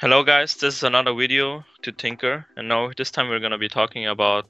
Hello guys, this is another video to Tinker and now this time we're gonna be talking about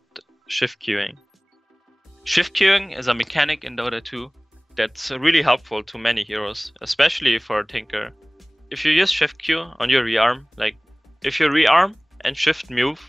shift queuing. Shift queuing is a mechanic in Dota 2 that's really helpful to many heroes, especially for Tinker. If you use shift queue on your rearm, like if you rearm and shift move,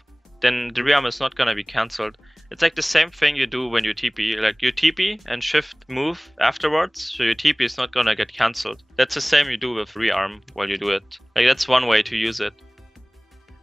then the rearm is not gonna be cancelled it's like the same thing you do when you TP. Like you TP and shift move afterwards, so your TP is not gonna get cancelled. That's the same you do with rearm while you do it. Like that's one way to use it.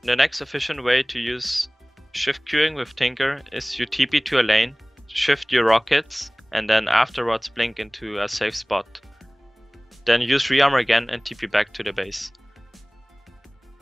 The next efficient way to use shift queuing with Tinker is you TP to a lane, shift your rockets, and then afterwards blink into a safe spot. Then use rearm again and TP back to the base.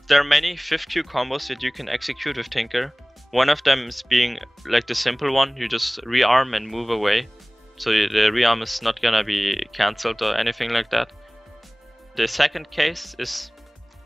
There are many shift queue combos that you can execute with Tinker, one of them is being like the simple one, you just rearm and move away. So the rearm is not gonna be cancelled or anything like that. The second case is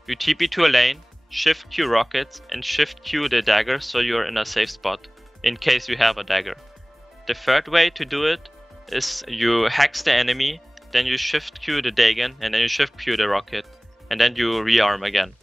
you TP to a lane, shift Q rockets, and shift Q the dagger so you're in a safe spot in case you have a dagger. The third way to do it is you hex the enemy, then you shift Q the Dagon, and then you shift Q the rocket, and then you rearm again.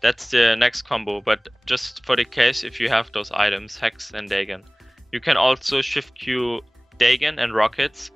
That's the next combo, but just for the case if you have those items, Hex and Dagon. You can also shift Q Dagon and Rockets,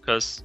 because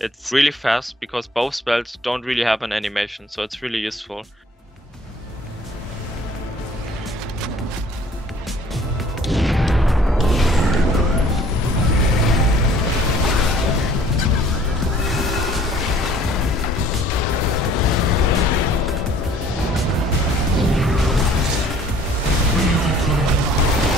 it's really fast, because both spells don't really have an animation, so it's really useful.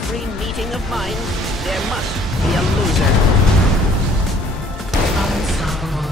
Every meeting of mine, there must be a loser. Unstoppable.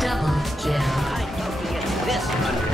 Double kill. I hope to get this under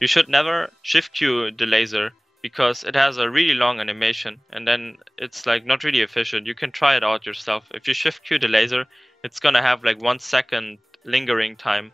You should never shift Q the laser because it has a really long animation and then it's like not really efficient. You can try it out yourself. If you shift Q the laser, it's gonna have like one second lingering time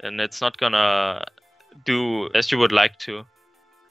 and it's not gonna do as you would like to.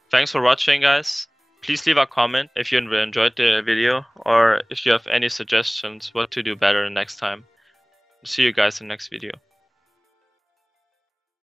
Thanks for watching guys. Please leave a comment if you enjoyed the video or if you have any suggestions what to do better next time. See you guys in the next video.